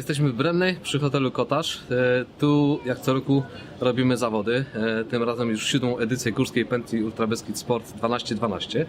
Jesteśmy w Brennej przy hotelu Kotarz. E, Tu jak co roku robimy zawody. E, Tym razem już siódmą edycję Górskiej Pętli Ultra Beskid Sport 12-12.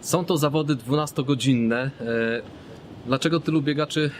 Są to zawody 12-godzinne. E, Dlaczego tylu biegaczy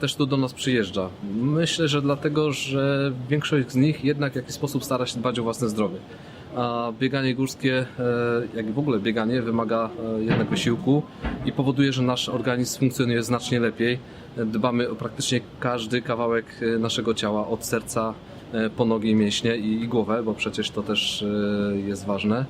też tu do nas przyjeżdża? Myślę, że dlatego, że większość z nich jednak w jakiś sposób stara się dbać o własne zdrowie. A bieganie górskie, e, jak i w ogóle bieganie, wymaga e, jednak wysiłku i powoduje, że nasz organizm funkcjonuje znacznie lepiej. Dbamy o praktycznie każdy kawałek e, naszego ciała, od serca po nogi, mięśnie i, głowę, bo przecież to też jest ważne.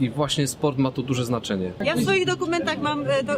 I właśnie sport ma tu duże znaczenie. Ja w swoich dokumentach mam do,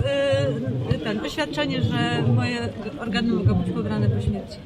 ten, poświadczenie, że moje organy mogą być pobrane po śmierci.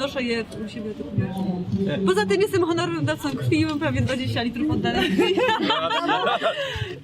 Noszę je u siebie dokumencie. Poza tym jestem honorowym dawcą krwi mam prawie 20 litrów oddanej krwi.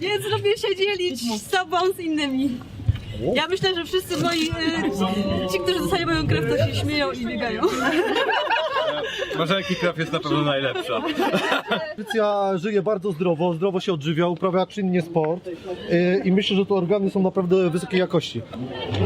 Więc lubię się dzielić z sobą, z innymi. Ja myślę, że wszyscy moi, e, ci, którzy dostają moją krew, to się śmieją i biegają. Marzenki krew jest na pewno najlepsza. Patrycja żyje bardzo zdrowo, zdrowo się odżywia, uprawia czynnie sport yy, i myślę, że te organy są naprawdę wysokiej jakości.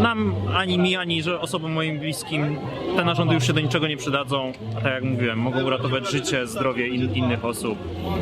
Nam, ani mi, ani że osobom moim bliskim te narządy już się do niczego nie przydadzą, a tak jak mówiłem, mogą uratować życie, zdrowie in, innych osób,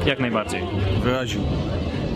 jak najbardziej. Wyraził.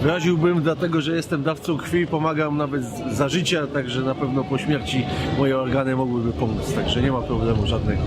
Wyraziłbym dlatego, że jestem dawcą krwi i pomagam nawet za życia, także na pewno po śmierci moje organy mogłyby pomóc, także nie ma problemu żadnego.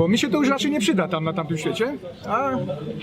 Bo mi się to już raczej nie przyda tam na tamtym świecie, a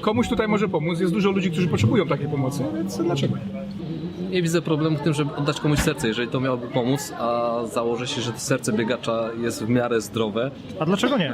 komuś tutaj może pomóc. Jest dużo ludzi, którzy potrzebują takiej pomocy, więc dlaczego nie? Nie widzę problemu w tym, żeby oddać komuś serce, jeżeli to miałoby pomóc, a założę się, że to serce biegacza jest w miarę zdrowe. A dlaczego nie?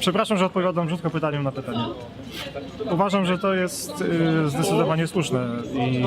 Przepraszam, że odpowiadam brzydko pytaniem na pytanie. Uważam, że to jest y, zdecydowanie słuszne i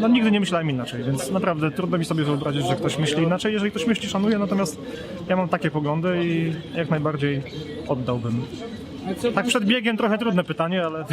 no, nigdy nie myślałem inaczej, więc naprawdę trudno mi sobie wyobrazić, że ktoś myśli inaczej. Jeżeli ktoś myśli, szanuję, natomiast ja mam takie poglądy i jak najbardziej oddałbym. Tak przed biegiem trochę trudne pytanie, ale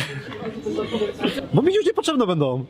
Bo mi już niepotrzebne będą.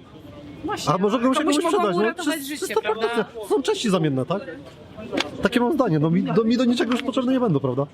A może komuś się komuś mogą przydać, no? uratować Czy- życie, 100%. prawda? To są części zamienne, tak? Takie mam zdanie, no mi do, mi do niczego już potrzebne nie będą, prawda?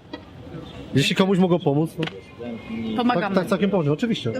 Jeśli komuś mogą pomóc, no, Pomagam. tak, tak całkiem poważnie, oczywiście.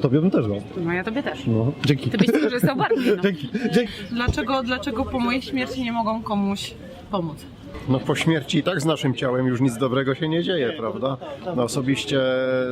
Tobie bym też dał. No ja tobie też. No, dzięki. Ty byś skorzystał bardziej, no. Dzięki, dzięki. Dlaczego, dlaczego po mojej śmierci nie mogą komuś pomóc? No po śmierci i tak z naszym ciałem już nic dobrego się nie dzieje, prawda? No osobiście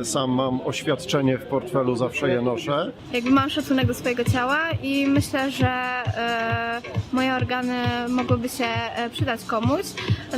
sam mam oświadczenie w portfelu, zawsze je noszę. Jakby mam szacunek do swojego ciała i myślę, że e, moje organy mogłyby się e, przydać komuś.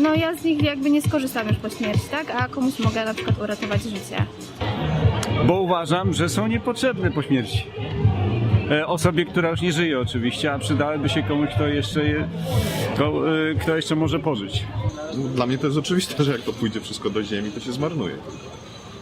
No ja z nich jakby nie skorzystam już po śmierci, tak? A komuś mogę na przykład uratować życie. Bo uważam, że są niepotrzebne po śmierci. E, Osobie, która już nie żyje oczywiście, a przydałyby się komuś, kto jeszcze, je, kto, e, kto jeszcze może pożyć. Dla mnie to jest oczywiste, że jak to pójdzie wszystko do ziemi, to się zmarnuje.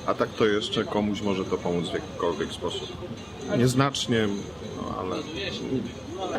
A tak to jeszcze komuś może to pomóc w jakikolwiek sposób. Nieznacznie, no ale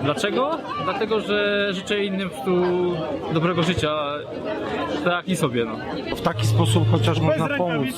Dlaczego? Dlatego, że życzę innym tu dobrego życia, tak i sobie, no. W taki sposób chociaż można pomóc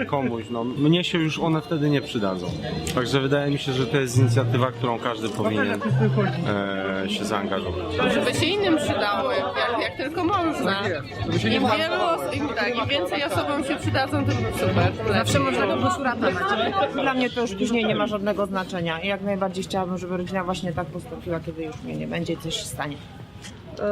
e, komuś. No, mnie się już one wtedy nie przydadzą. Także wydaje mi się, że to jest inicjatywa, którą każdy powinien e, się zaangażować. Żeby się innym przydały, jak, jak tylko można. Im, wielu, os- im, tak, im więcej osobom się przydadzą, tym super. Zawsze można kogoś uratować. Dla mnie to już później nie ma żadnego znaczenia i jak najbardziej chciałabym, żeby rodzina właśnie tak postąpiła, kiedy już mnie nie będzie i coś się stanie.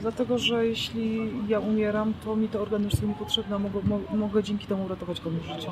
dlatego, że jeśli ja umieram, to mi te organy już są niepotrzebne, mogę, mo- mogę dzięki temu uratować komuś życie.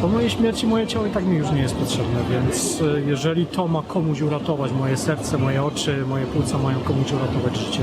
po mojej śmierci moje ciało i tak mi już nie jest potrzebne, więc y, jeżeli to ma komuś uratować, moje serce, moje oczy, moje płuca mają komuś uratować życie,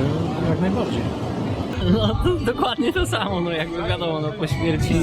jak najbardziej. No to dokładnie to samo, no jakby wiadomo, no po śmierci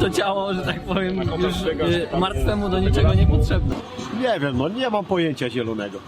to ciało, że tak powiem, już y, martwemu do niczego nie potrzebne. Nie wiem, no nie mam pojęcia zielonego.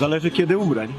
Zależy kiedy umrę. nie?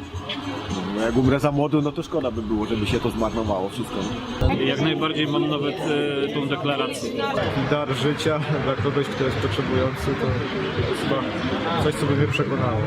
No, jak umrę za młodo, no to szkoda by było, żeby się to zmarnowało wszystko. Jak najbardziej mam nawet y, tą deklarację. Dar życia dla kogoś, kto jest potrzebujący, to chyba coś, co by mnie przekonało.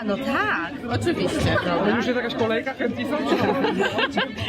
A, no tak, oczywiście. Już jest jakaś kolejka, chętni są?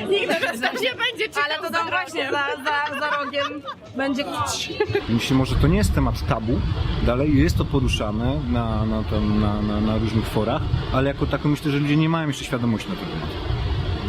Nikt nas tam nie będzie czekał Ale to tam właśnie za, za, za rogiem będzie Mimo, że to nie jest temat tabu, dalej jest to poruszane na, na, tam, na, na, na różnych forach, ale jako tako myślę, że ludzie nie mają jeszcze świadomości na ten temat.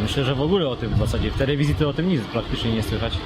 Myślę, że w ogóle o tym w zasadzie. W telewizji to o tym nic praktycznie nie słychać.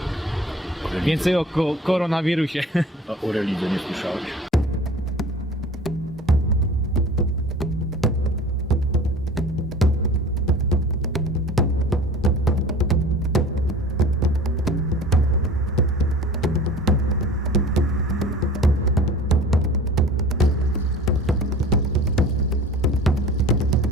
Więcej o ko- koronawirusie. A o religii nie słyszałeś?